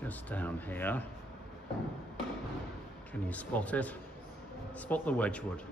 just down here. Can you spot it? Spot the Wedgwood.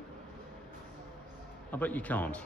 I bet you can't.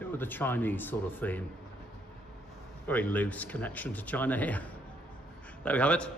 Go with the Chinese sort of theme. Very loose connection to China here. There we have it.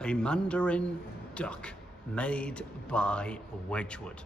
A Mandarin duck made by Wedgwood.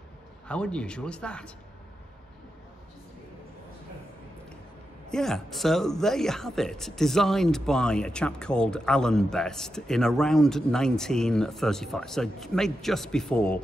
How unusual is that? Yeah, so there you have it. Designed by a chap called Alan Best in around 1935, so made just before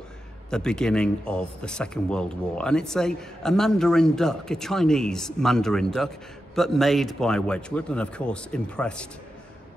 the beginning of the Second World War. And it's a, a Mandarin duck, a Chinese Mandarin duck, but made by Wedgwood and, of course, impressed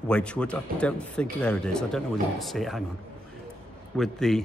Wedgwood. I don't think, there it is, I don't know whether you can see it, hang on. With the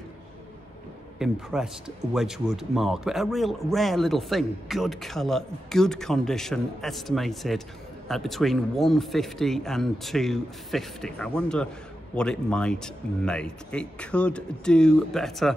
impressed Wedgwood mark. But a real rare little thing. Good colour, good condition, estimated at between 150 and 250. I wonder what it might make. It could do better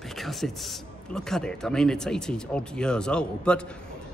because it's, look at it, I mean, it's 80 odd years old, but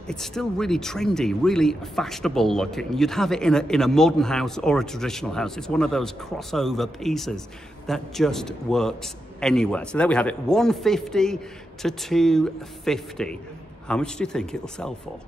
it's still really trendy, really fashionable looking. You'd have it in a, in a modern house or a traditional house. It's one of those crossover pieces that just works anywhere. So there we have it, 150 to 250. How much do you think it'll sell for?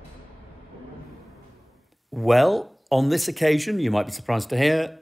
Well, on this occasion, you might be surprised to hear,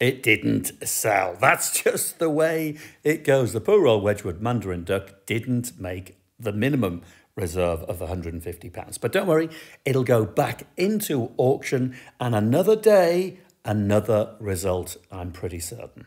it didn't sell. That's just the way it goes. The poor old Wedgwood Mandarin duck didn't make the minimum reserve of £150. But don't worry, it'll go back into auction and another day, another result, I'm pretty certain.